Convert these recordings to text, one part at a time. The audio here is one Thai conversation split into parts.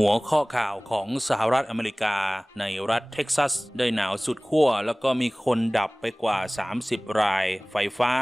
หัวข้อข่าวของสหรัฐอเมริกา ในรัฐเท็กซัส ได้หนาวสุดขั้วแล้วก็มีคนดับไปกว่า 30 ราย ไฟฟ้า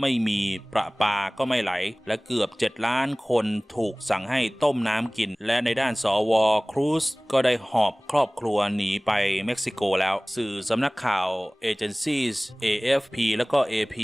ไม่มีประปาก็ไม่ไหล และเกือบ 7 ล้านคนถูกสั่งให้ต้มน้ำกิน และในด้านสวครูซก็ได้หอบครอบครัวหนีไปเม็กซิโกแล้ว สื่อสำนักข่าวเอเจนซี่ AFP แล้วก็ AP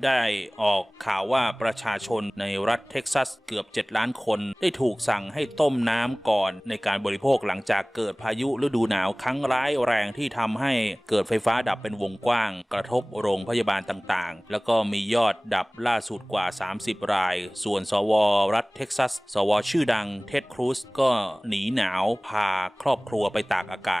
ได้ออกข่าวว่าประชาชนในรัฐเท็กซัสเกือบ 7 ล้านคนได้ถูกสั่งให้ต้มน้ำก่อนในการบริโภคหลังจากเกิดพายุฤดูหนาวครั้งร้ายแรงที่ทำให้เกิดไฟฟ้าดับเป็นวงกว้าง กระทบโรงพยาบาลต่างๆ แล้วก็มียอดดับล่าสุดกว่า 30 ราย ส่วนสว รัฐเท็กซัส สว ชื่อดังเท็ดครูซก็หนีหนาวพาครอบครัวไปตากอากา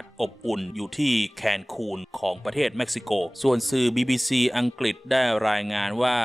ศอบอุ่นอยู่ที่แคนคูนของประเทศเม็กซิโก ส่วนสื่อ BBC อังกฤษได้รายงานว่า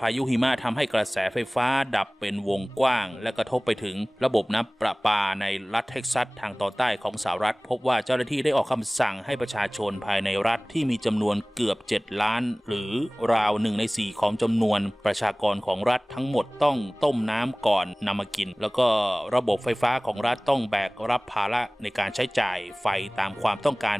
พายุหิมะทำให้กระแสไฟฟ้าดับเป็นวงกว้าง และกระทบไปถึงระบบน้ำประปาในรัฐเท็กซัสทางตอนใต้ของสหรัฐ พบว่าเจ้าหน้าที่ได้ออกคำสั่งให้ประชาชนภายในรัฐที่มีจำนวนเกือบ 7 ล้าน หรือราวหนึ่งใน 4 ของจำนวนประชากรของรัฐทั้งหมดต้องต้มน้ำก่อนนำมากิน แล้วก็ระบบไฟฟ้าของรัฐต้องแบกรับภาระในการใช้จ่ายไฟตามความต้องการ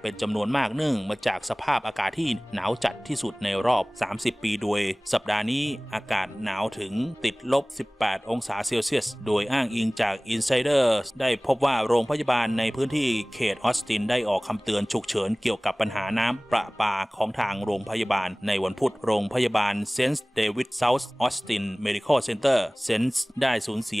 เป็นจำนวนมากเนื่องมาจากสภาพอากาศที่หนาวจัดที่สุดในรอบ 30 ปีโดย สัปดาห์นี้อากาศหนาวถึงติดลบ 18 องศาเซลเซียส โดยอ้างอิงจาก Insider ได้พบว่าโรงพยาบาลในพื้นที่เขตออสตินได้ออกคำเตือนฉุกเฉินเกี่ยวกับปัญหาน้ำประปาของทางโรงพยาบาล ในวันพุธโรงพยาบาลเซนส์เดวิดเซาท์ออสตินเมดิคอลเซ็นเตอร์เซนส์ได้สูญเสี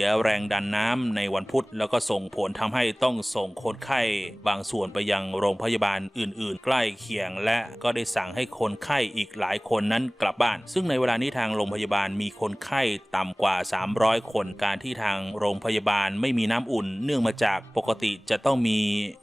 ยแรงดันน้ำในวันพุธแล้วก็ส่งผลทำให้ต้องส่งคนไข้บางส่วนไปยังโรงพยาบาลอื่น ๆ ใกล้เคียง และก็ได้สั่งให้คนไข้อีกหลายคนนั้นกลับบ้าน ซึ่งในเวลานี้ทางโรงพยาบาลมีคนไข้ต่ำกว่า 300 คนการที่ทางโรงพยาบาลไม่มีน้ำอุ่นเนื่องมาจากปกติจะต้องมี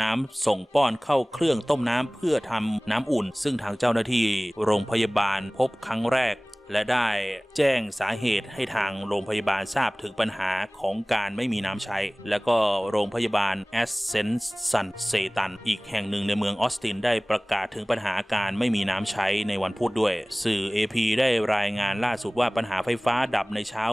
น้ำส่งป้อนเข้าเครื่องต้มน้ำเพื่อทำน้ำอุ่น ซึ่งทางเจ้าหน้าที่โรงพยาบาลพบครั้งแรก และได้แจ้งสาเหตุให้ทางโรงพยาบาลทราบถึงปัญหาของการไม่มีน้ำใช้ แล้วก็โรงพยาบาลแอสเซนสันเซตันอีกแห่งหนึ่งในเมืองออสตินได้ประกาศถึงปัญหาการไม่มีน้ำใช้ในวันพุธด้วย สื่อ AP ได้รายงานล่าสุดว่าปัญหาไฟฟ้าดับในเช้า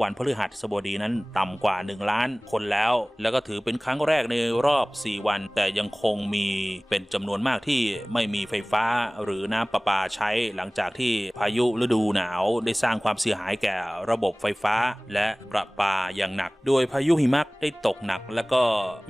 วันพฤหัสบดีนั้นต่ำกว่า 1 ล้านคนแล้ว แล้วก็ถือเป็นครั้งแรกในรอบ 4 วัน แต่ยังคงมีเป็นจำนวนมากที่ไม่มีไฟฟ้าหรือน้ำประปาใช้หลังจากที่พายุฤดูหนาวได้สร้างความเสียหายแก่ระบบไฟฟ้าและประปาอย่างหนัก โดยพายุหิมะได้ตกหนัก แล้วก็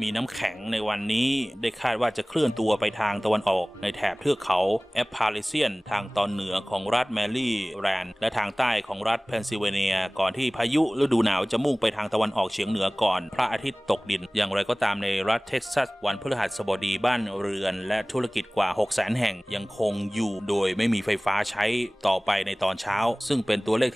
มีน้ำแข็งในวันนี้ ได้คาดว่าจะเคลื่อนตัวไปทางตะวันออก ในแถบเทือกเขาแอปพาลิเซียน ทางตอนเหนือของรัฐแมรี่แลนด์และทางใต้ของรัฐเพนซิลเวเนีย ก่อนที่พายุฤดูหนาวจะมุ่งไปทางตะวันออกเฉียงเหนือก่อน พระอาทิตย์ตกดิน อย่างไรก็ตามในรัฐเท็กซัส วันพฤหัสบดีบ้านเรือน และธุรกิจกว่า 6 0 0 0 0 0 แห่งยังคงอยู่โดยไม่มีไฟฟ้าใช้ต่อไปในตอนเช้าซึ่งเป็นตัวเลข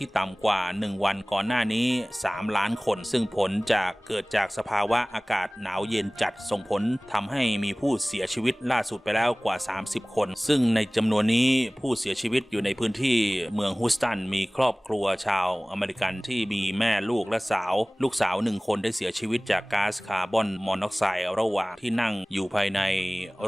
ที่ต่ำกว่า 1 วันก่อนหน้านี้ 3 ล้านคน ซึ่งผลจากเกิดจากสภาวะอากาศหนาวเย็นจัดส่งผลทำให้มีผู้เสียชีวิตล่าสุดไปแล้วกว่า 30 คน ซึ่งในจำนวนนี้ผู้เสียชีวิตอยู่ในพื้นที่เมืองฮูสตัน มีครอบครัวชาวอเมริกันที่มีแม่ลูกและสาว ลูกสาวหนึ่งคนได้เสียชีวิตจากก๊าซคาร์บอนมอนอกไซด์ระหว่างที่นั่งอยู่ภายใน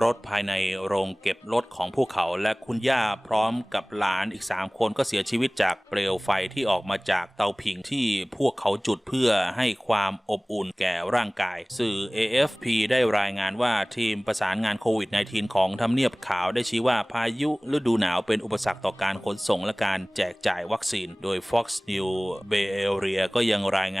รถภายในโรงเก็บรถของพวกเขา และคุณย่าพร้อมกับหลานอีก 3 คนก็เสียชีวิตจากเปลวไฟที่ออกมาจากเตาผิงที่พวกเขาจุดเพื่อให้ความอบอุ่นแก่ร่างกาย สื่อ AFP ได้รายงานว่าทีมประสานงานโควิด -19 ของทำเนียบขาวได้ชี้ว่าพายุฤดูหนาวเป็นอุปสรรคต่อการขนส่งและการแจกจ่ายวัคซีน โดย Fox News Bay Area ก็ยังรายง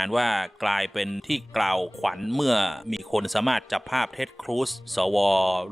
านว่ากลายเป็นที่กล่าวขวัญเมื่อมีคนสามารถจับภาพเท็ดครูซสว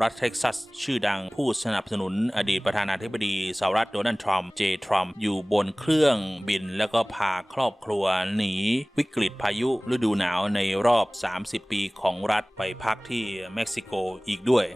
รัฐเท็กซัส ชื่อดังผู้สนับสนุนอดีตประธานาธิบดีสหรัฐโดนัลด์ทรัมป์เจทรัมป์อยู่บนเครรื่องบินแล้วก็พาครอบครัวหนีวิกฤตพายุฤดูหนาวในรอบ 30 ปีของรัฐไปพักที่เม็กซิโกอีกด้วย